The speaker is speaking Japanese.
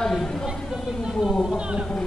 Allez, c'est parti pour ce nouveau parcours pour le